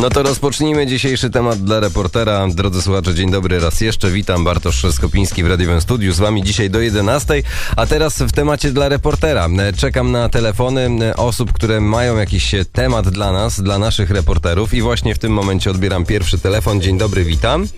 No to rozpocznijmy dzisiejszy temat dla reportera. Drodzy słuchacze, dzień dobry raz jeszcze. Witam, Bartosz Skopiński w Radiowym Studiu. Z wami dzisiaj do 11. A teraz w temacie dla reportera. Czekam na telefony osób, które mają jakiś temat dla nas, dla naszych reporterów i właśnie w tym momencie odbieram pierwszy telefon. Dzień dobry, witam.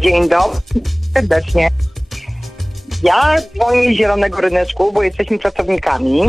Dzień dobry, serdecznie. Ja dzwonię z Zielonego Ryneczku, bo jesteśmy pracownikami.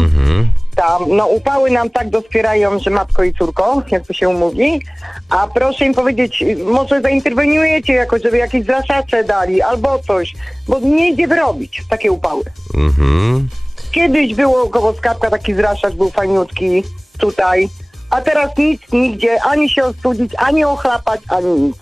Tam, no upały nam tak dospierają, że matko i córko, jak to się mówi. A proszę im powiedzieć, może zainterweniujecie jakoś, żeby jakieś zaszacze dali albo coś, bo nie idzie wyrobić takie upały. Mhm. Kiedyś było koło skarbka taki zraszacz, był fajniutki tutaj, a teraz nic nigdzie, ani się ostudzić, ani ochlapać, ani nic.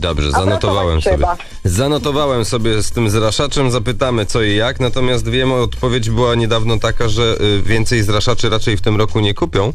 Dobrze, zanotowałem sobie. trzeba. Zanotowałem sobie z tym zraszaczem, zapytamy co i jak, natomiast wiem, odpowiedź była niedawno taka, że y, więcej zraszaczy raczej w tym roku nie kupią.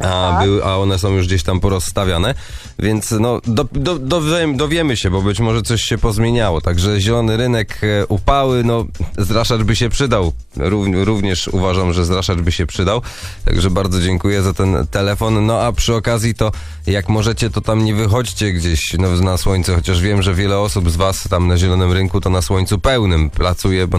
A, Tak. był, a one są już gdzieś tam porozstawiane, więc no do, do, dowiem, dowiemy się, bo być może coś się pozmieniało. Także zielony rynek, e, upały, no zraszacz by się przydał. Rów, również uważam, że zraszacz by się przydał. Także bardzo dziękuję za ten telefon. No a przy okazji to jak możecie, to tam nie wychodźcie gdzieś no, na słońce, chociaż wiem, że wiele osób z was tam na zielonym rynku to na słońcu pełnym pracuje, bo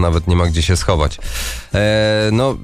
nawet nie ma gdzie się schować. E, no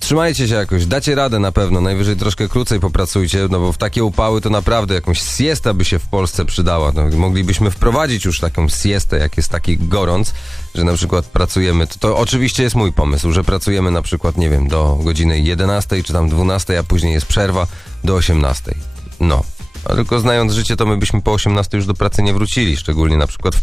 Trzymajcie się jakoś, dacie radę na pewno, najwyżej troszkę krócej popracujcie, no bo w takie upały to naprawdę jakąś siesta by się w Polsce przydała. No, moglibyśmy wprowadzić już taką siestę, jak jest taki gorąc, że na przykład pracujemy, to, to oczywiście jest mój pomysł, że pracujemy na przykład, nie wiem, do godziny 11 czy tam 12, a później jest przerwa do 18. No. Tylko znając życie, to my byśmy po 18 już do pracy nie wrócili, szczególnie na przykład w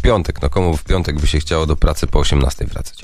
piątek. No komu w piątek by się chciało do pracy po 18 wracać?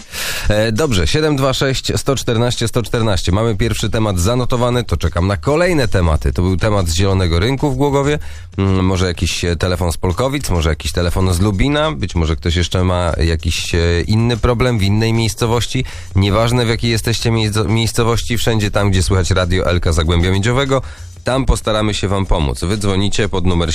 E, dobrze, 726 114 114. Mamy pierwszy temat zanotowany, to czekam na kolejne tematy. To był temat z Zielonego Rynku w Głogowie, mm, może jakiś e, telefon z Polkowic, może jakiś telefon z Lubina, być może ktoś jeszcze ma jakiś e, inny problem w innej miejscowości. Nieważne w jakiej jesteście miejsco- miejscowości, wszędzie tam, gdzie słychać radio Elka Zagłębia Miedziowego, tam postaramy się wam pomóc. Wy dzwonicie pod numer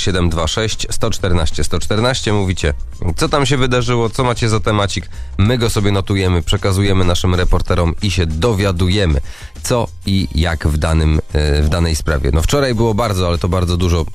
726 114 114, mówicie, co tam się wydarzyło, co macie za temacik. My go sobie notujemy, przekazujemy naszym reporterom i się dowiadujemy, co i jak w, danym, e, w danej sprawie. No wczoraj było bardzo, ale to bardzo dużo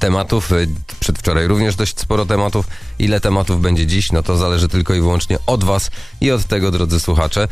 tematów. Y, Przedwczoraj również dość sporo tematów. Ile tematów będzie dziś, no to zależy tylko i wyłącznie od Was i od tego, drodzy słuchacze,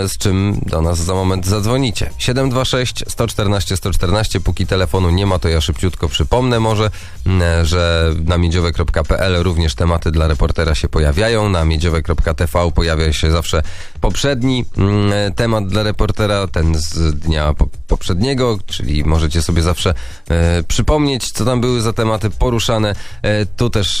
z czym do nas za moment zadzwonicie. 726 114 114. Póki telefonu nie ma, to ja szybciutko przypomnę może, m, że na miedziowe.pl również tematy dla reportera się pojawiają. Na miedziowe.tv pojawia się zawsze poprzedni mm, temat dla reportera, ten z dnia po, poprzedniego, czyli możecie sobie zawsze e, przypomnieć, co tam były za tematy poruszane. E, tu też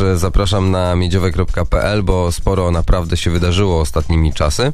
e, zapraszam na miedziowe.pl, bo sporo naprawdę się wydarzyło ostatnimi czasy.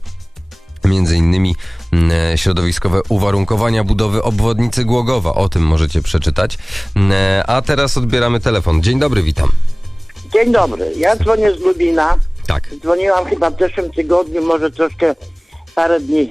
Między innymi mm, e, środowiskowe uwarunkowania budowy obwodnicy Głogowa. O tym możecie przeczytać. Mm, e, A teraz odbieramy telefon. Dzień dobry, witam. Dzień dobry, ja dzwonię z Lubina. Tak. Dzwoniłam chyba w zeszłym tygodniu, może troszkę parę dni.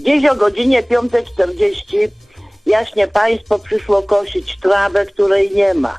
Dziś o godzinie 5.40 jaśnie państwo przyszło kosić trawę, której nie ma.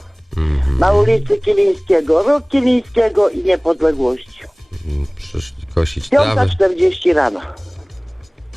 Na ulicy Kilińskiego, Róg Kilińskiego i Niepodległości. Mm, Przyszli kosić trawę 5.40 rano.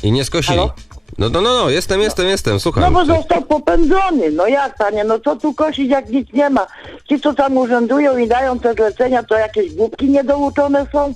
i nie skosili. Halo? No, no, no, no, jestem, jestem, jestem, No słucham. bo został popędzony. No jak panie, no co tu kosić jak nic nie ma? Ci co tam urzędują i dają te zlecenia, to jakieś głupki niedouczone są?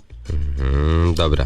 Mm, dobra.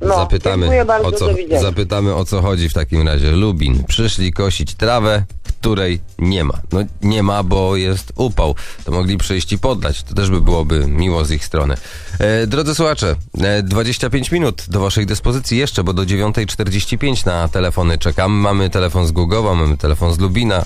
No, zapytamy, bardzo, o co, zapytamy o co chodzi w takim razie. Lubin. Przyszli kosić trawę, której nie ma. No nie ma, bo jest upał. To mogli przyjść i poddać. To też by byłoby miło z ich strony. E, drodzy słuchacze, e, 25 minut do waszej dyspozycji jeszcze, bo do 9.45 na telefony czekam. Mamy telefon z Głogowa, mamy telefon z Lubina.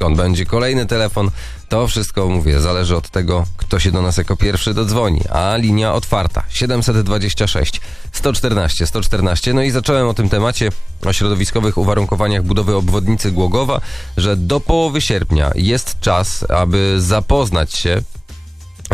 Skąd będzie kolejny telefon. To wszystko, mówię, zależy od tego, kto się do nas jako pierwszy dodzwoni. A linia otwarta 726 114 114. No i zacząłem o tym temacie, o środowiskowych uwarunkowaniach budowy obwodnicy Głogowa, że do połowy sierpnia jest czas, aby zapoznać się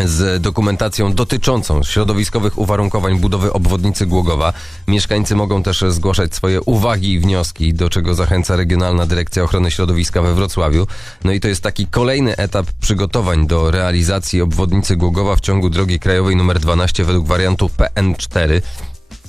z dokumentacją dotyczącą środowiskowych uwarunkowań budowy obwodnicy Głogowa. Mieszkańcy mogą też zgłaszać swoje uwagi i wnioski, do czego zachęca Regionalna Dyrekcja Ochrony Środowiska we Wrocławiu. No i to jest taki kolejny etap przygotowań do realizacji obwodnicy Głogowa w ciągu drogi krajowej nr 12 według wariantu PN4.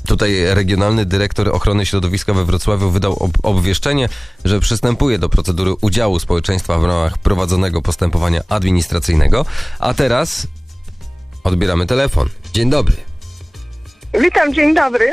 Tutaj regionalny dyrektor ochrony środowiska we Wrocławiu wydał ob obwieszczenie, że przystępuje do procedury udziału społeczeństwa w ramach prowadzonego postępowania administracyjnego. A teraz odbieramy telefon. Dzień dobry. Witam, dzień dobry.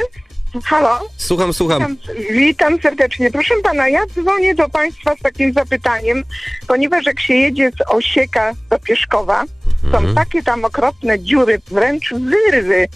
Halo? Słucham, słucham. Witam, witam serdecznie. Proszę pana, ja dzwonię do państwa z takim zapytaniem, ponieważ jak się jedzie z Osieka do Pieszkowa, są takie tam okropne dziury, wręcz wyrwy.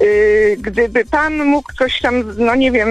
Yy, gdyby pan mógł coś tam, no nie wiem,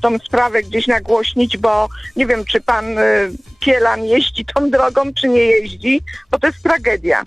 tą sprawę gdzieś nagłośnić, bo nie wiem, czy pan yy, Kielan jeździ tą drogą, czy nie jeździ, bo to jest tragedia.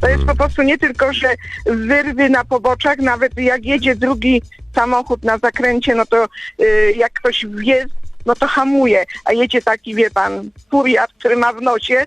To jest po prostu nie tylko, że wyrwy na poboczach, nawet jak jedzie drugi samochód na zakręcie, no to y, jak ktoś wie, no to hamuje, a jedzie taki, wie pan, furiat, który ma w nosie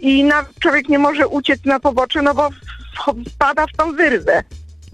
i na, człowiek nie może uciec na pobocze, no bo wpada w tą wyrwę.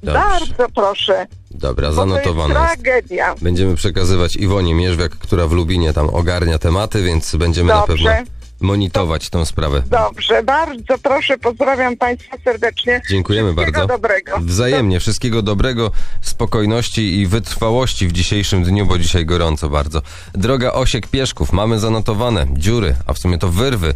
Dobrze. Bardzo proszę. Dobra, bo To jest tragedia. Będziemy przekazywać Iwonie Mierzwiak, która w Lubinie tam ogarnia tematy, więc będziemy na Dobrze. pewno monitorować tą sprawę. Dobrze, bardzo proszę, pozdrawiam państwa serdecznie. Dziękujemy Wszystkiego bardzo. dobrego. Wzajemnie. Wszystkiego dobrego, spokojności i wytrwałości w dzisiejszym dniu, bo dzisiaj gorąco bardzo. Droga Osiek Pieszków, mamy zanotowane dziury, a w sumie to wyrwy.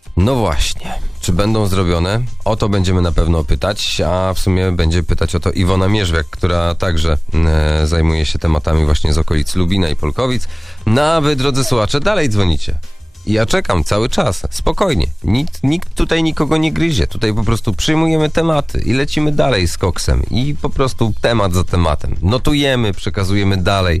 No właśnie, czy będą zrobione? O to będziemy na pewno pytać, a w sumie będzie pytać o to Iwona Mierzwiak, która także e, zajmuje się tematami właśnie z okolic Lubina i Polkowic. No a wy, drodzy słuchacze, dalej dzwonicie. Ja czekam cały czas, spokojnie. Nikt, nikt tutaj nikogo nie gryzie. Tutaj po prostu przyjmujemy tematy i lecimy dalej z koksem. I po prostu temat za tematem. Notujemy, przekazujemy dalej,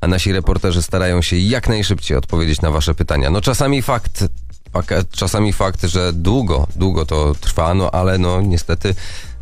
a nasi reporterzy starają się jak najszybciej odpowiedzieć na wasze pytania. No czasami fakt, fak- czasami fakt, że długo, długo to trwa, no ale no niestety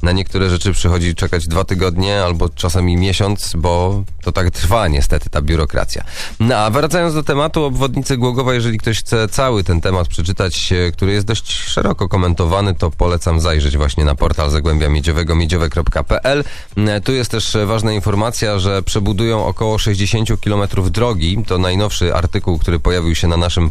na niektóre rzeczy przychodzi czekać dwa tygodnie albo czasami miesiąc, bo to tak trwa niestety ta biurokracja. No a wracając do tematu obwodnicy Głogowa, jeżeli ktoś chce cały ten temat przeczytać, e, który jest dość szeroko komentowany, to polecam zajrzeć właśnie na portal Zagłębia Miedziowego miedziowe.pl. E, Tu jest też ważna informacja, że przebudują około 60 km drogi. To najnowszy artykuł, który pojawił się na naszym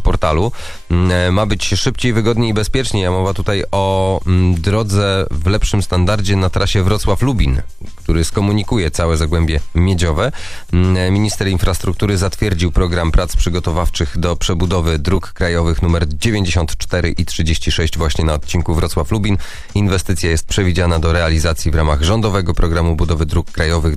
portalu. Mm, e, Ma być szybciej, wygodniej i bezpieczniej. A mowa tutaj o mm, drodze w lepszym standardzie na trasie Wrocław-Lubin, który skomunikuje całe Zagłębie Miedziowe. Mm, Minister Infrastruktury zatwierdził program prac przygotowawczych do przebudowy dróg krajowych numer 94 i 36 właśnie na odcinku Wrocław-Lubin. Inwestycja jest przewidziana do realizacji w ramach rządowego programu budowy dróg krajowych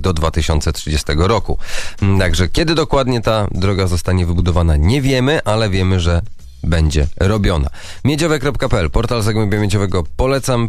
do 2030 roku. Mm, Także kiedy dokładnie ta droga zostanie wybudowana nie wiemy, ale wiemy, że będzie robiona. Miedziowe.pl, portal Zagłębia Miedziowego polecam.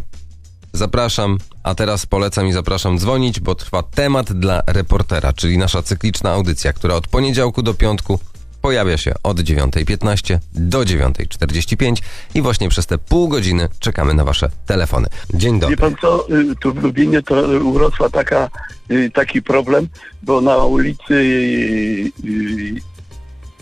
Zapraszam, a teraz polecam i zapraszam dzwonić, bo trwa temat dla reportera, czyli nasza cykliczna audycja, która od poniedziałku do piątku pojawia się od 9.15 do 9.45 i właśnie przez te pół godziny czekamy na wasze telefony. Dzień dobry. Wie pan co, y, tu w Lubinie to y, urosła taka, y, taki problem, bo na ulicy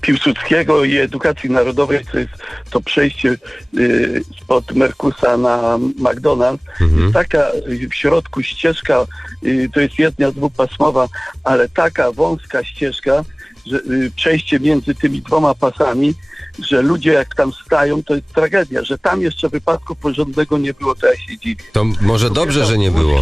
Piłsudskiego i Edukacji Narodowej, to jest to przejście y, spod Merkusa na McDonald's, jest taka w środku ścieżka, y, to jest jedna dwupasmowa, ale taka wąska ścieżka, że y, przejście między tymi dwoma pasami, że ludzie jak tam stają, to jest tragedia, że tam jeszcze wypadku porządnego nie było, to ja się dziwię. To może dobrze, że nie było.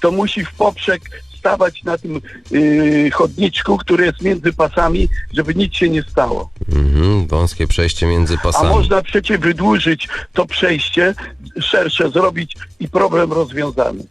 to musi w poprzek stawać na tym yy, chodniczku, który jest między pasami, żeby nic się nie stało. Mhm, wąskie przejście między A pasami. można przecież wydłużyć to przejście, szersze zrobić i problem rozwiązany.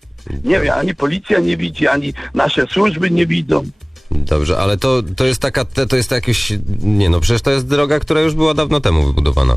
Nie wiem, ani policja nie widzi, ani nasze służby nie widzą. Dobrze, ale to, to jest taka, to jest jakieś, nie no, przecież to jest droga, która już była dawno temu wybudowana.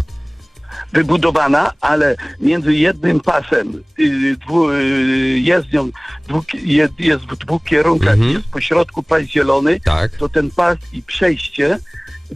Wybudowana, ale między jednym pasem, yy, dwu, yy, jezdnią dwu, jest, jest w dwóch kierunkach, Mhm. jest po środku pas zielony, Tak. to ten pas i przejście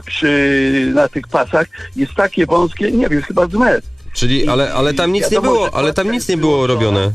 przy, na tych pasach jest takie wąskie, nie wiem, chyba z metr. Czyli, ale, ale tam nic nie było, ale tam kładka nic nie było robione.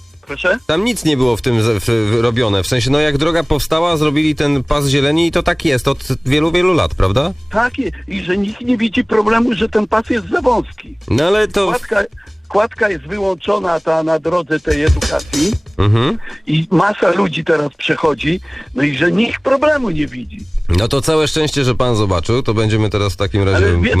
Proszę? Tam nic nie było w tym w, w, robione. W sensie, no jak droga powstała, zrobili ten pas zieleni i to tak jest od wielu, wielu lat, prawda? Tak, i- i że nikt nie widzi problemu, że ten pas jest za wąski. No ale to... Kładka, kładka jest wyłączona ta na drodze tej edukacji Mhm. i masa ludzi teraz przechodzi, no i że nikt problemu nie widzi. No to całe szczęście, że pan zobaczył, to będziemy teraz w takim razie Ale wie pan,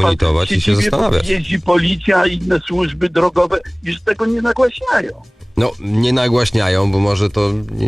monitorować i się zastanawiać. Jeździ policja inne służby drogowe i że tego nie nagłaśniają. No, nie nagłaśniają, bo może to nie,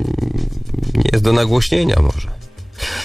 nie jest do nagłośnienia może.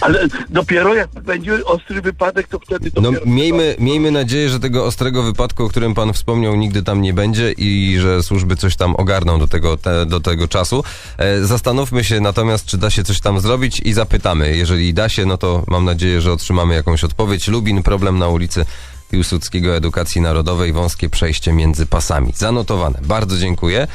Ale dopiero jak będzie ostry wypadek, to wtedy No dopiero... miejmy, miejmy nadzieję, że tego ostrego wypadku, o którym pan wspomniał, nigdy tam nie będzie i że służby coś tam ogarną do tego, te, do tego czasu. E, zastanówmy się natomiast, czy da się coś tam zrobić i zapytamy. Jeżeli da się, no to mam nadzieję, że otrzymamy jakąś odpowiedź. Lubin, problem na ulicy Piłsudskiego Edukacji Narodowej, wąskie przejście między pasami. Zanotowane. Bardzo dziękuję.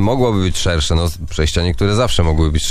Mogłoby być szersze, no przejścia niektóre zawsze mogłyby być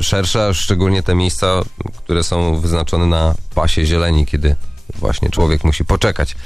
szersze, a szczególnie te miejsca, które są wyznaczone na pasie zieleni, kiedy właśnie człowiek musi poczekać.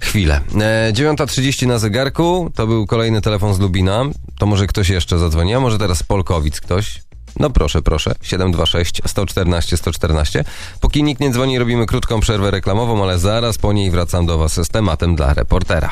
Chwilę. E, 9.30 na zegarku, to był kolejny telefon z Lubina. To może ktoś jeszcze zadzwoni, a może teraz Polkowic ktoś? No proszę, proszę. 726 114 114. Póki nikt nie dzwoni, robimy krótką przerwę reklamową, ale zaraz po niej wracam do Was z tematem dla reportera.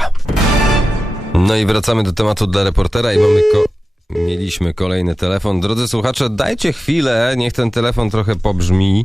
No i wracamy do tematu dla reportera i mamy ko- mieliśmy kolejny telefon. Drodzy słuchacze, dajcie chwilę, niech ten telefon trochę pobrzmi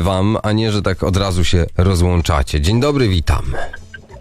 wam, a nie, że tak od razu się rozłączacie. Dzień dobry, witam.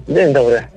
Dzień dobry.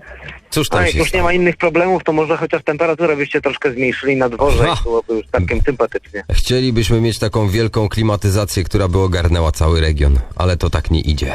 Cóż A tam jak się już nie ma innych problemów, to może chociaż temperaturę byście troszkę zmniejszyli na dworze Ha! i byłoby już całkiem sympatycznie. Chcielibyśmy mieć taką wielką klimatyzację, która by ogarnęła cały region, ale to tak nie idzie.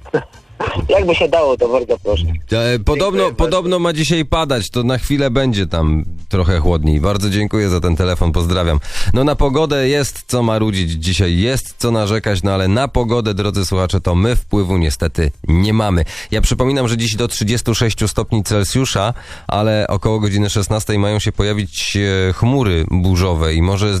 Jakby się dało, to bardzo proszę. E, podobno, podobno ma dzisiaj padać, to na chwilę będzie tam trochę chłodniej. Bardzo dziękuję za ten telefon, pozdrawiam. No na pogodę jest co marudzić dzisiaj, jest co narzekać, no ale na pogodę, drodzy słuchacze, to my wpływu niestety nie mamy. Ja przypominam, że dziś do 36 stopni Celsjusza, ale około godziny 16 mają się pojawić e, chmury burzowe i może z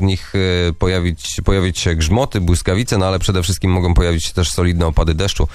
nich e, pojawić, pojawić się grzmoty, błyskawice, no ale przede wszystkim mogą pojawić się też solidne opady deszczu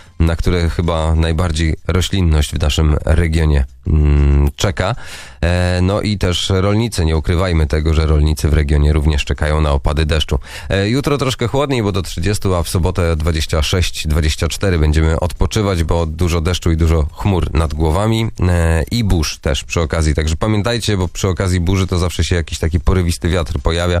na które chyba najbardziej roślinność w naszym regionie mm, czeka. E, no i też rolnicy, nie ukrywajmy tego, że rolnicy w regionie również czekają na opady deszczu. E, jutro troszkę chłodniej, bo do 30, a w sobotę 26-24 będziemy odpoczywać, bo dużo deszczu i dużo chmur nad głowami e, i burz też przy okazji. Także pamiętajcie, bo przy okazji burzy to zawsze się jakiś taki porywisty wiatr pojawia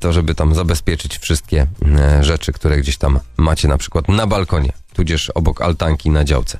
to żeby tam zabezpieczyć wszystkie rzeczy, które gdzieś tam macie na przykład na balkonie, tudzież obok altanki na działce.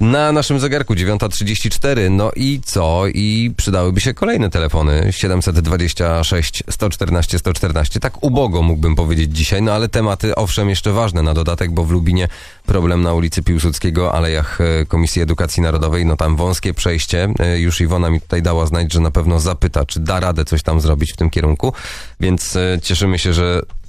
Na naszym zegarku 9.34, no i co? I przydałyby się kolejne telefony 726 114 114. Tak ubogo mógłbym powiedzieć dzisiaj, no ale tematy owszem jeszcze ważne na dodatek, bo w Lubinie problem na ulicy Piłsudskiego, alejach e, Komisji Edukacji Narodowej, no tam wąskie przejście. E, Już Iwona mi tutaj dała znać, że na pewno zapyta, czy da radę coś tam zrobić w tym kierunku, więc e, cieszymy się, że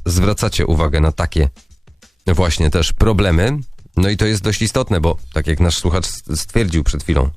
zwracacie uwagę na takie właśnie też problemy. No i to jest dość istotne, bo tak jak nasz słuchacz stwierdził przed chwilą,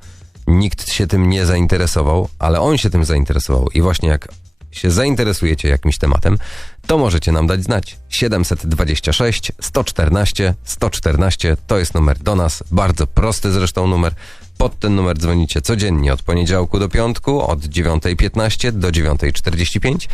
nikt się tym nie zainteresował, ale on się tym zainteresował. I właśnie jak się zainteresujecie jakimś tematem, to możecie nam dać znać. 726 114 114 to jest numer do nas. Bardzo prosty zresztą numer. Pod ten numer dzwonicie codziennie od poniedziałku do piątku, od 9.15 do 9.45.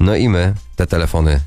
No i my te telefony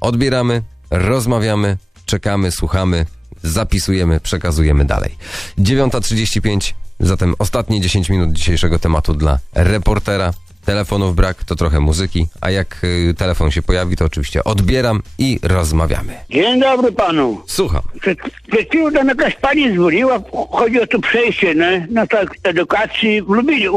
odbieramy, rozmawiamy, czekamy, słuchamy, zapisujemy, przekazujemy dalej. 9.35, zatem ostatnie 10 minut dzisiejszego tematu dla reportera. Telefonów brak, to trochę muzyki, a jak y, telefon się pojawi, to oczywiście odbieram i rozmawiamy. Dzień dobry panu. Słucham. Przed, przed chwilą tam jakaś pani dzwoniła, chodzi o to przejście nie? na tak edukacji w Lubinie,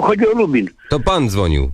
chodzi o Lubin. To pan dzwonił.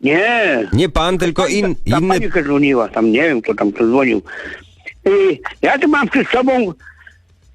Nie. Nie pan, tylko in, Ta inny... pani jaka dzwoniła, tam nie wiem kto tam to dzwonił. I ja tu mam przed sobą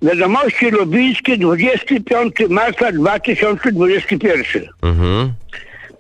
wiadomości lubińskie 25 marca 2021. Mhm.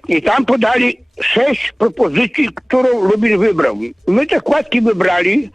I tam podali sześć propozycji, którą Lubin wybrał. My te kładki wybrali,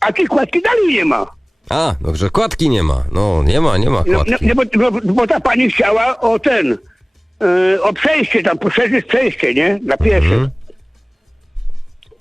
a tych kładki dalej nie ma. A, dobrze, kładki nie ma. No, nie ma, nie ma No, kładki. no, bo, bo, bo ta pani chciała o ten, yy, o przejście tam, poszerzyć przejście, nie? Dla pieszych. Mhm.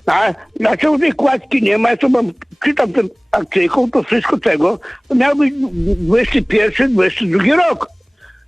A dlaczego tej kładki nie ma? Ja to mam, czytam tę artykuł, to wszystko tego, to miał być 21, 22 rok.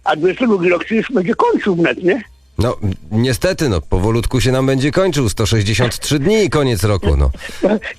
a 22 rok się już będzie kończył wnet, nie? No, niestety, no, powolutku się nam będzie kończył. 163 dni i koniec roku, no.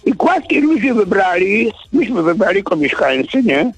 I kładki ludzie wybrali, myśmy wybrali jako mieszkańcy, nie?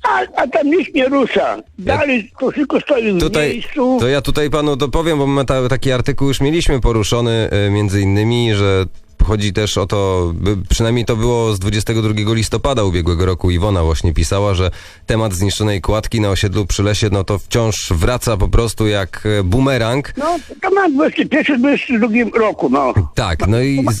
A, a tam nikt nie rusza. Dalej to tylko stoi w Tutaj, miejscu. to ja tutaj panu dopowiem, bo my ta, taki artykuł już mieliśmy poruszony e, między innymi, że chodzi też o to, by, przynajmniej to było z 22 listopada ubiegłego roku. Iwona właśnie pisała, że temat zniszczonej kładki na osiedlu przy lesie, no to wciąż wraca po prostu jak e, bumerang. No, to mam 21-22 roku, no. Tak, no i No, z,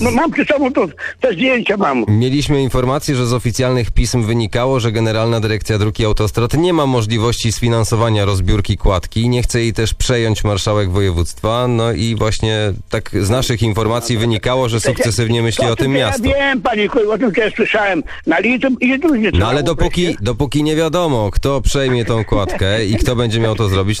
mam przy sobą to, te zdjęcia mam. mieliśmy informację, że z oficjalnych pism wynikało, że Generalna Dyrekcja Dróg i Autostrad nie ma możliwości sfinansowania rozbiórki kładki, nie chce jej też przejąć marszałek województwa, no i właśnie tak z naszych informacji wynikało, że sukcesywnie myśli o tym ja miasto. wiem, panie Kuj, o tym też słyszałem. Na liczbę i tu No ale dopóki, dopóki nie wiadomo, kto przejmie tą kładkę i kto będzie miał to zrobić,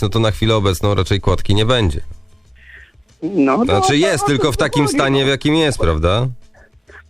no to na chwilę obecną raczej kładki nie będzie. No, no, Znaczy to- jest, to- tylko w takim stanie, w no. jakim jest, prawda?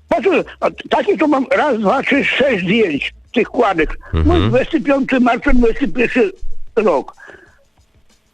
Patrz, a Takie to mam raz, dwa, trzy, sześć zdjęć tych kładek. Mhm. No 25 marca, 21 rok.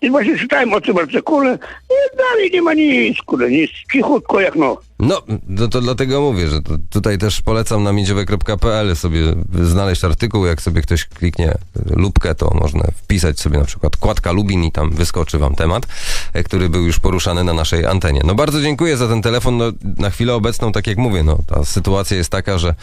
I właśnie czytałem o tym artykule i dalej nie ma nic, kurde, nic. Cichutko jak no. No, no to dlatego mówię, że to tutaj też polecam na miedziowe.pl sobie znaleźć artykuł, jak sobie ktoś kliknie lubkę, to można wpisać sobie na przykład kładka Lubin i tam wyskoczy wam temat, e, który był już poruszany na naszej antenie. No bardzo dziękuję za ten telefon, no na chwilę obecną, tak jak mówię, no ta sytuacja jest taka, że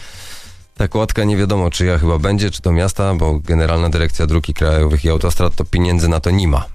ta kładka nie wiadomo, czy ja chyba będzie, czy do miasta, bo Generalna Dyrekcja Dróg Krajowych i Autostrad to pieniędzy na to nie ma,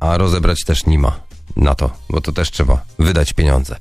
a rozebrać też nie ma na to, bo to też trzeba wydać pieniądze.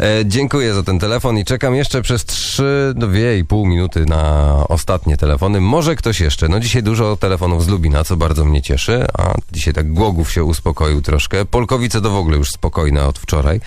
E, dziękuję za ten telefon i czekam jeszcze przez 3, no 2,5 minuty na ostatnie telefony. Może ktoś jeszcze. No dzisiaj dużo telefonów z Lubina, co bardzo mnie cieszy, a dzisiaj tak Głogów się uspokoił troszkę. Polkowice to w ogóle już spokojne od wczoraj.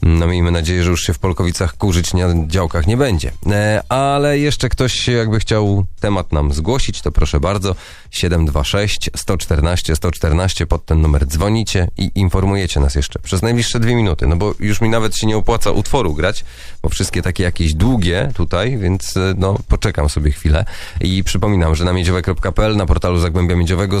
No miejmy nadzieję, że już się w Polkowicach kurzyć na działkach nie będzie. E, ale jeszcze ktoś jakby chciał temat nam zgłosić, to proszę bardzo. 726 114 114 pod ten numer dzwonicie i informujecie nas jeszcze przez najbliższe dwie minuty, no bo już mi nawet się nie opłaca utworu grać, bo wszystkie takie jakieś długie tutaj, więc e, no poczekam sobie chwilę i przypominam, że na miedziowe.pl na portalu Zagłębia Miedziowego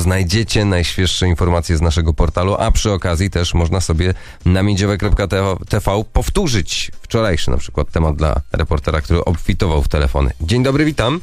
znajdziecie najświeższe informacje z naszego portalu, a przy okazji też można sobie na miedziowe.tv powtórzyć wczorajszy na przykład temat dla reportera, który obfitował w telefony. Dzień dobry, witam.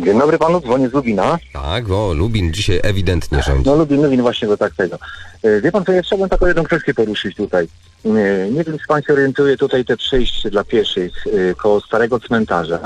Dzień dobry panu, dzwonię z Lubina. Tak, o, Lubin dzisiaj ewidentnie rządzi. No Lubin, Lubin właśnie go tak tego. E, Wie pan co, ja chciałbym taką jedną kwestię poruszyć tutaj. Nie, nie wiem, czy pan się orientuje tutaj te przejście dla pieszych e, koło starego cmentarza.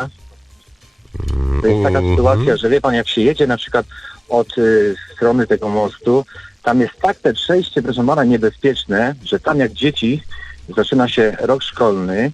To jest taka Mhm. sytuacja, że wie pan, jak się jedzie na przykład od e, strony tego mostu, tam jest tak te przejście, proszę pana, niebezpieczne, że tam jak dzieci zaczyna się rok szkolny,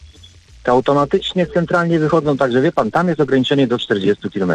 to automatycznie centralnie wychodzą, także wie pan, tam jest ograniczenie do 40 km.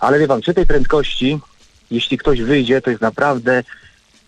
Ale wie pan, przy tej prędkości, jeśli ktoś wyjdzie, to jest naprawdę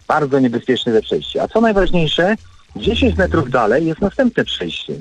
bardzo niebezpieczne te przejście. A co najważniejsze, 10 metrów dalej jest następne przejście.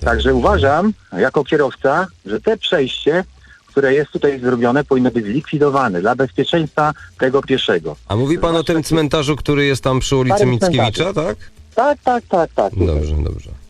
Także uważam, jako kierowca, że te przejście, które jest tutaj zrobione, powinno być zlikwidowane dla bezpieczeństwa tego pieszego. A mówi pan o tym cmentarzu, który jest tam przy ulicy Mickiewicza, tak? Tak, tak, tak, tak. Dobrze, dobrze.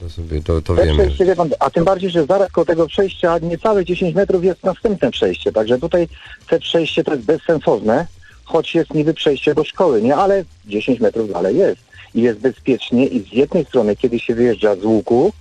To sobie to, to wiemy. przejście, pan, a tym bardziej, że zaraz koło tego przejścia niecałe 10 metrów jest następne przejście. Także tutaj te przejście to jest bezsensowne, choć jest niby przejście do szkoły, nie? Ale 10 metrów dalej jest. I jest bezpiecznie i z jednej strony, kiedy się wyjeżdża z łuku,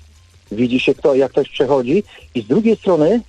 widzi się kto, jak ktoś przechodzi i z drugiej strony,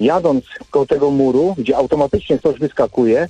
jadąc koło tego muru, gdzie automatycznie ktoś wyskakuje,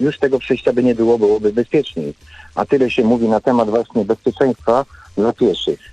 już tego przejścia by nie było, byłoby bezpieczniej. A tyle się mówi na temat właśnie bezpieczeństwa dla pieszych.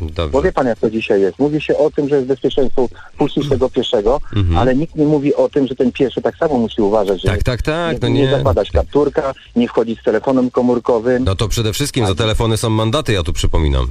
Bo Dobrze. wie pan, jak to dzisiaj jest. Mówi się o tym, że jest bezpieczeństwo puścić tego pieszego, Mhm. ale nikt nie mówi o tym, że ten pieszy tak samo musi uważać, że Tak, tak, tak, no nie, nie nie. zakładać kapturka, nie wchodzić z telefonem komórkowym. No to przede wszystkim za telefony są mandaty, ja tu przypominam.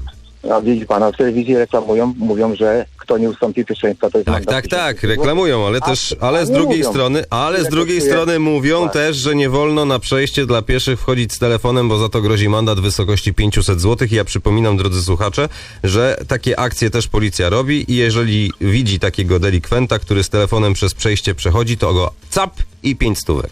A widzi pan, a w telewizji reklamują, mówią, że kto nie ustąpi pierwszeństwa, to jest Tak, tak, tak, 1000 złotych. reklamują, ale też, a ale z drugiej mówią. strony, ale z drugiej strony mówią Tak. też, że nie wolno na przejście dla pieszych wchodzić z telefonem, bo za to grozi mandat w wysokości 500 zł. Ja przypominam, drodzy słuchacze, że takie akcje też policja robi i jeżeli widzi takiego delikwenta, który z telefonem przez przejście przechodzi, to go cap i 5 stówek.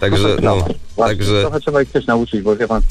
Także, no, Właśnie, także Trochę trzeba ich też nauczyć, bo wie pan,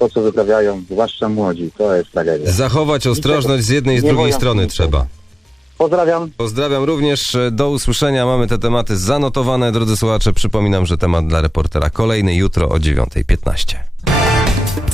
to co wyprawiają, zwłaszcza młodzi, to jest tragedia. zachować ostrożność z jednej i z drugiej strony się trzeba. Pozdrawiam. Pozdrawiam również, do usłyszenia. Mamy te tematy zanotowane, drodzy słuchacze. Przypominam, że temat dla reportera kolejny jutro o 9.15.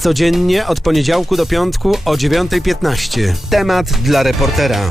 Codziennie od poniedziałku do piątku o 9.15. Temat dla reportera.